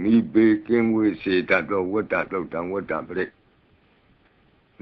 မိဘေကင်းဝေးစေတတ်သောဝတ္တတုတ်တံဝတ္တပရိ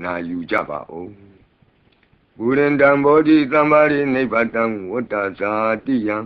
နာယူကြပါဦးဘူရင်တံဘောဓိသံပါရိနိဗ္ဗတံဝတ္တဇာတိယံ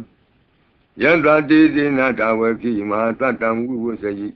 ယန္တတိစေနတဝကိမာတတံဝိဝစယိ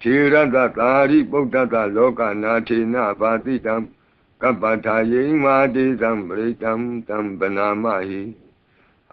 ထေရတသာရိပုတ္တတလောကနာထေနဘာတိတံကပ္ပထာယိမာတိသံပရိတံတံပနာမဟိ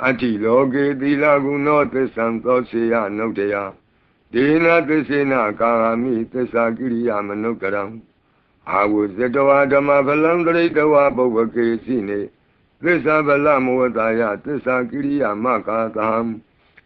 အတ္တိလောကေသီလကုဏောသစ္ဆံသောစေယနုတ္တယ ဒေနသစ္စေနကာမိသစ္စာကိရိယာမနုကရံအာဝဇတဝဓမ္မဗလံတရိတဝပုဗ္ဗကေစီနေသစ္စာဗလမောတာယသစ္စာကိရိယာမကာသံ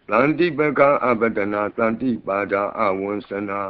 တန္တိပကအပဒနာတန္တိပါဒာအဝံစနာ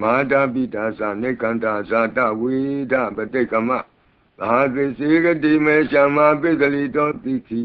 မာတာပိတာသနေကန္တာဇာတဝိဒပတိကမသာသစေကတိမေရှမပိတလိတောတိခိ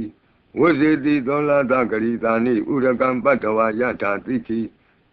ဝဇေတိသောလာတဂရိတာနိဥရကံပတ္တဝယထာတိခိ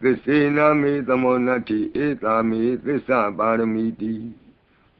သစ္စေနာမေသမောနတ္တိဧတာမေသစ္စာပါရမီတိ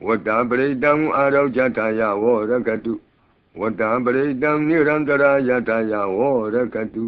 ဝတ္တပရိတံအာရောဇထာယဝရကတုဝတ္တပရိတံနိရန္တရာယထာယဝရကတု